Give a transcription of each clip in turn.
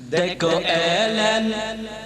দেখো এলেন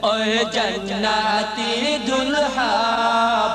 ওই জন্নাতি দুলহা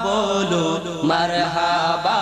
বলো মারহাবা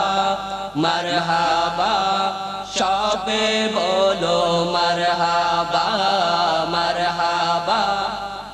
মারহাবা সবে বলো মারহাবা মারহাবা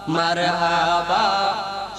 মারহাবা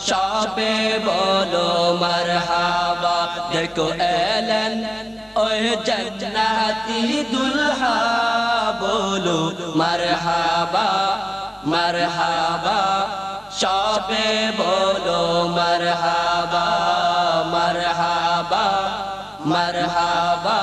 সবে বলো মারহাবা দেখো এলেন ওই জন্নাতি দুলহা বলো মারহাবা মারহাবা, সবে বলো মারহাবা মারহাবা মারহাবা,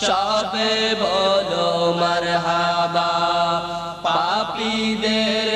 সবে বলো মারহাবা, পাপীদের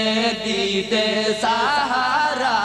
দিতে সাহারা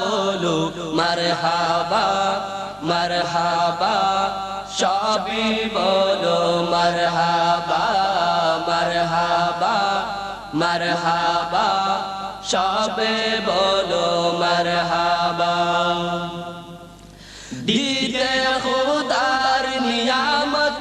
বলো মারহাবা মারহাবা সবই বলো মারহাবা মারহাবা মারহাবা, সবে বলো মারহাবা। দিতে খুদার নিয়ামত,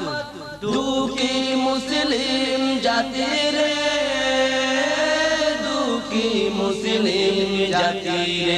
দুঃখী মুসলিম জাতির দুঃখী মুসলিম জাতির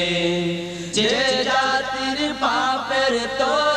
যে জাতির পাপের তরি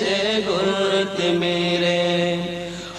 ডুবেছে ঘুরতি মিরে।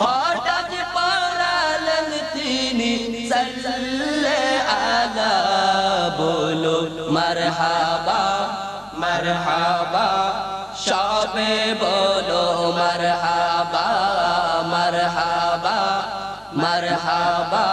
হঠাৎ পড়ালেন তিনি, সাল্লে আলা বলো, মারহাবা মারহাবা, সবে বলো, মারহাবা মারহাবা মারহাবা,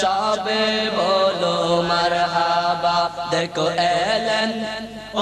সবে বলো, মারহাবা, দেখো এলেন,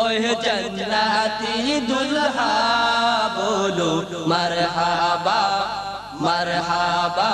ওই জন্নাতি দুলহা বলো মারহাবা মারহাবা,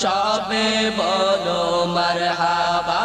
সবে বলো, মারহাবা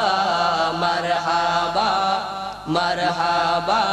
মারহাবা মারহাবা,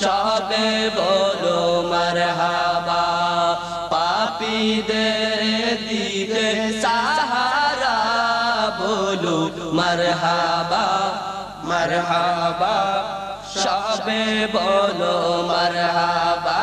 সবে বলো, মারহাবা, পাপীদের দিতে সাহারা বলো, মারহাবা মারহাবা, সবে বলো, মারহাবা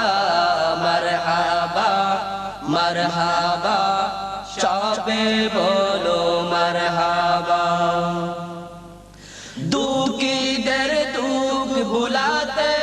মারহাবা সবে বলো মারহাবা দুঃখীদের দুঃখ ভুলাতে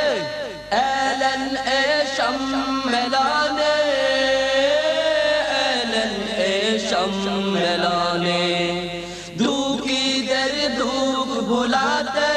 এলেন এ সম্মেলনে এলেন এ সম্মেলনে দুঃখীদের দুঃখ ভুলাতে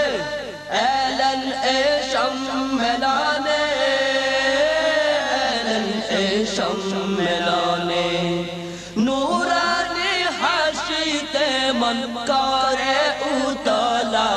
এলেন এ সম্মেলনে এলেন এ সম্মেলনে। নুরানি হাসিতে মন করে উতলা,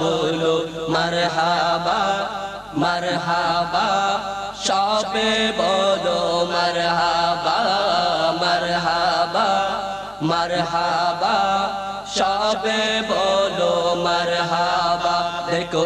বলো, মারহাবা মারহাবা, সবে বলো, মারহাবা মারহাবা মারহাবা, সবে বলো, মারহাবা, দেখো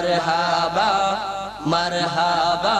মারহাবা মারহাবা,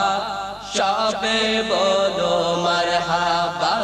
সবে বলো মারহাবা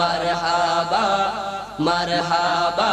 মারহাবা মারহাবা,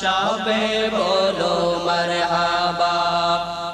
সবে বলো মারহাবা,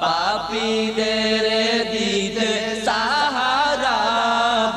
পাপীদের দিতে সাহারা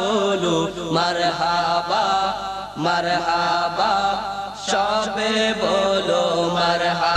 বলো মারহাবা মারহাবা, সবে বলো মারহাবা।